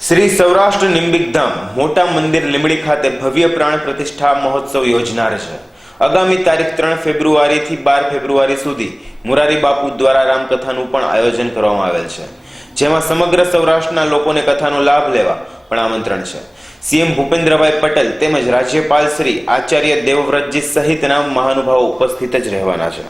શ્રી સૌરાષ્ટ્ર નિંબિક ધામ મોટા મંદિર લીંબડી ખાતે ભવ્ય પ્રાણ પ્રતિષ્ઠા મહોત્સવ યોજનાર છે. આગામી તારીખ ત્રણ ફેબ્રુઆરીથી બાર ફેબ્રુઆરી સુધી મુરારી બાપુ દ્વારા રામકથાનું પણ આયોજન કરવામાં આવેલ છે. જેમાં સમગ્ર સૌરાષ્ટ્રના લોકોને કથાનો લાભ લેવા પણ આમંત્રણ છે. સીએમ ભૂપેન્દ્રભાઈ પટેલ તેમજ રાજ્યપાલ શ્રી આચાર્ય દેવવ્રતજી સહિતના મહાનુભાવો ઉપસ્થિત જ રહેવાના છે.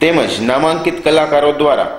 તેમજ નામાંકિત કલાકારો દ્વારા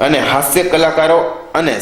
અને હાસ્ય કલાકારો અને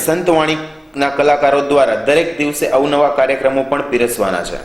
સંતવાણીના કલાકારો દ્વારા દરેક દિવસે અવનવા કાર્યક્રમો પણ પીરસવાના છે.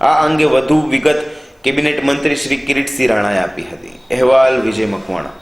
આ અંગે વધુ વિગત કેબિનેટ મંત્રી શ્રી કિરીટસિંહ રાણાએ આપી હતી. અહેવાલ વિજય મકવાણા.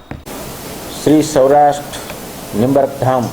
શ્રી સૌરાષ્ટ્ર નિંબર્ક ધામ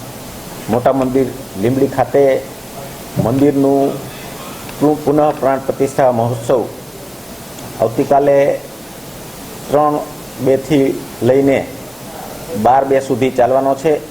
મોટા મંદિર લીંબડી ખાતે મંદિરનું પુનઃ પ્રાણ પ્રતિષ્ઠા મહોત્સવ આવતીકાલે ત્રણ બેથી લઈને બાર બે સુધી ચાલવાનો છે.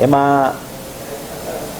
એમાં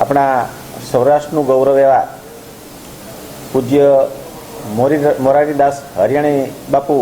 આપણા સૌરાષ્ટ્રનું ગૌરવ એવા પૂજ્ય મોરી મોરારીદાસ હરિયાણી બાપુ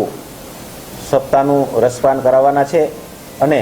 સપ્તાહનું રસપાન કરાવવાના છે અને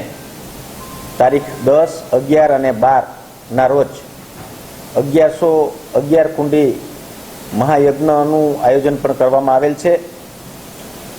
તારીખ દસ, અગિયાર અને બારના રોજ અગિયારસો અગિયાર કુંડી મહાયજ્ઞનું આયોજન પણ કરવામાં આવેલ છે.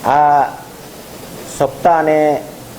આ સપ્તાહ અને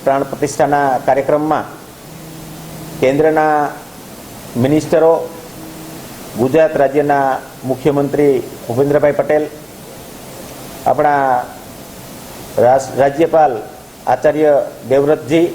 પ્રાણ પ્રતિષ્ઠાના કાર્યક્રમમાં કેન્દ્રના મિનિસ્ટરો, ગુજરાત રાજ્યના મુખ્યમંત્રી ભૂપેન્દ્રભાઈ પટેલ, આપણા રાજ્યપાલ આચાર્ય દેવવ્રતજી,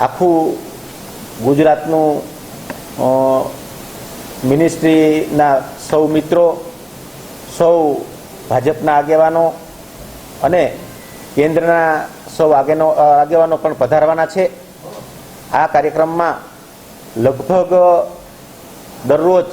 આખું ગુજરાતનું મિનિસ્ટ્રીના સૌ મિત્રો, સૌ ભાજપના આગેવાનો અને કેન્દ્રના સૌ આગેનો આગેવાનો પણ પધારવાના છે. આ કાર્યક્રમમાં લગભગ દરરોજ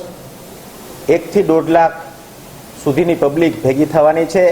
એકથી દોઢ લાખ સુધીની પબ્લિક ભેગી થવાની છે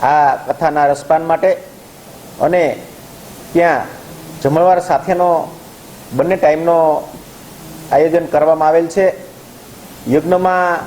આ કથાના રસપાન માટે. અને ત્યાં જમણવાર સાથેનો બંને ટાઈમનો આયોજન કરવામાં આવેલ છે. યજ્ઞમાં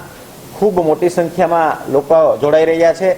ખૂબ મોટી સંખ્યામાં લોકો જોડાઈ રહ્યા છે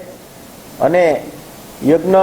અને યજ્ઞ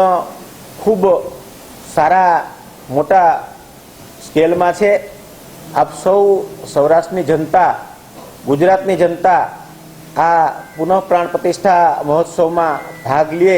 ખૂબ સારા મોટા સ્કેલમાં છે. આપ સૌ સૌરાષ્ટ્રની જનતા, ગુજરાતની જનતા આ પુનઃ પ્રાણ પ્રતિષ્ઠા મહોત્સવમાં ભાગ લે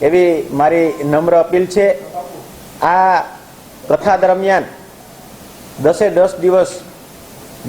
એવી મારી નમ્ર અપીલ છે. આ કથા દરમિયાન દસે દસ દિવસ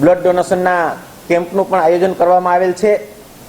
બ્લડ ડોનેશનના કેમ્પનું પણ આયોજન કરવામાં આવેલ છે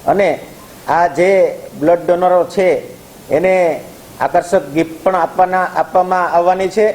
અને આ જે બ્લડ ડોનરો છે એને આકર્ષક ગિફ્ટ પણ આપવાના આપવામાં આવવાની છે.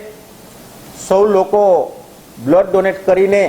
સૌ લોકો બ્લડ ડોનેટ કરીને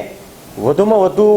વધુમાં વધુ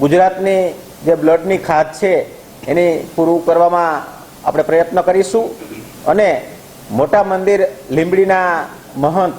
ગુજરાતની જે બ્લડની ખાત છે, એની પૂરું કરવામાં આપણે પ્રયત્ન કરીશું. અને મોટા મંદિર લીંબડીના મહંત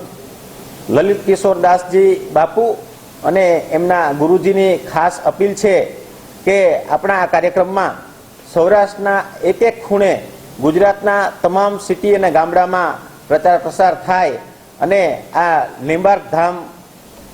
લલિત કિશોર દાસજી બાપુ અને એમના ગુરુજીની ખાસ અપીલ છે કે આપણા આ કાર્યક્રમમાં સૌરાષ્ટ્રના એક એક ખૂણે ગુજરાતના તમામ સિટી અને ગામડામાં પ્રચાર પ્રસાર થાય અને આ લીંબાર્ક ધામ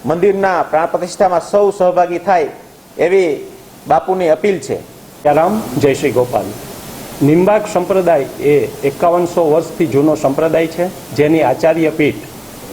મંદિરના પ્રાણ પ્રતિષ્ઠામાં સૌ સહભાગી થાય એવી બાપુની અપીલ છે. રામ, જય શ્રી ગોપાલ. નિંબાક સંપ્રદાય એ એકાવનસો વર્ષથી જૂનો સંપ્રદાય છે, જેની આચાર્ય પીઠ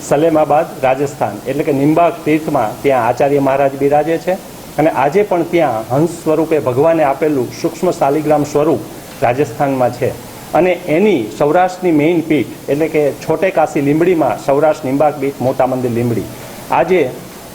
સલેમાબાદ, રાજસ્થાન, એટલે કે નિંબાક તીર્થમાં ત્યાં આચાર્ય મહારાજ બિરાજે છે અને આજે પણ ત્યાં હંસ સ્વરૂપે ભગવાને આપેલું સૂક્ષ્મ શાલિગ્રામ સ્વરૂપ રાજસ્થાનમાં છે. અને એની સૌરાષ્ટ્રની મેઇન પીઠ, એટલે કે છોટે કાશી લીંબડીમાં સૌરાષ્ટ્ર નિંબાક પીઠ, મોટા મંદિર લીંબડી. આજે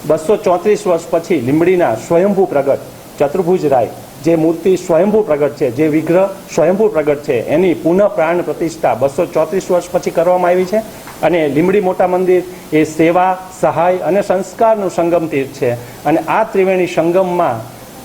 બસો ચોત્રીસ વર્ષ પછી લીંબડીના સ્વયંભૂ પ્રગટ ચતુર્ભુજ રાય, જે મૂર્તિ સ્વયંભૂ પ્રગટ છે, જે વિગ્રહ સ્વયંભૂ પ્રગટ છે, એની પુનઃ પ્રાણ પ્રતિષ્ઠા બસો ચોત્રીસ વર્ષ પછી કરવામાં આવી છે. અને લીંબડી મોટા મંદિર એ સેવા, સહાય અને સંસ્કારનું સંગમ તીર્થ છે. અને આ ત્રિવેણી સંગમમાં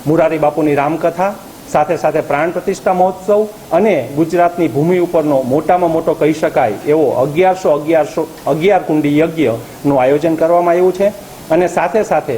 મુરારી બાપુની રામકથા સાથે સાથે પ્રાણ પ્રતિષ્ઠા મહોત્સવ અને ગુજરાતની ભૂમિ ઉપરનો મોટામાં મોટો કહી શકાય એવો અગિયારસો અગિયારસો અગિયાર કુંડી યજ્ઞનું આયોજન કરવામાં આવ્યું છે. અને સાથે સાથે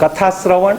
કથા શ્રવણ,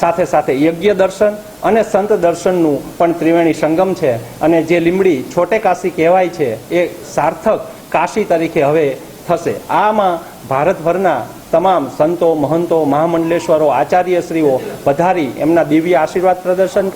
સાથે સાથે યજ્ઞ દર્શન અને સંત દર્શનનું પણ ત્રિવેણી સંગમ છે. અને જે લીંબડી છોટે કાશી કહેવાય છે એ સાર્થક કાશી તરીકે હવે થશે. આમાં ભારતભરના તમામ સંતો, મહંતો, મહામંડલેશ્વરો, આચાર્યશ્રીઓ પધારી એમના દિવ્ય આશીર્વાદ પ્રદર્શન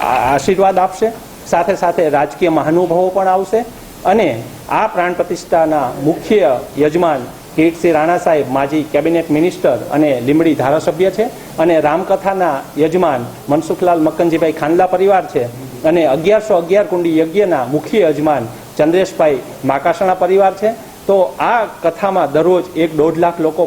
આશીર્વાદ આપશે. સાથે સાથે રાજકીય મહાનુભાવો પણ આવશે. અને આ પ્રાણ પ્રતિષ્ઠાના મુખ્ય યજમાન કિરીટસિંહ રાણા સાહેબ, માજી કેબિનેટ મિનિસ્ટર અને લીમડી ધારાસભ્ય છે અને રામકથાના યજમાન મનસુખલાલ મક્કનજીભાઈ ખાનલા પરિવાર છે અને અગિયારસો અગિયાર કુંડી યજ્ઞના મુખ્ય યજમાન ચંદ્રેશભાઈ માકાસણા પરિવાર છે. તો આ કથામાં દરરોજ એક દોઢ લાખ લોકો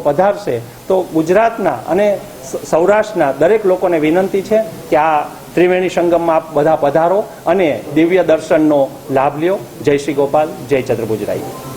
પધારશે. તો ગુજરાતના અને સૌરાષ્ટ્રના દરેક લોકોને વિનંતી છે કે આ ત્રિવેણી સંગમમાં આપ બધા પધારો અને દિવ્ય દર્શનનો લાભ લ્યો. જય શ્રી ગોપાલ, જય ચંદ્રભુજરાઈ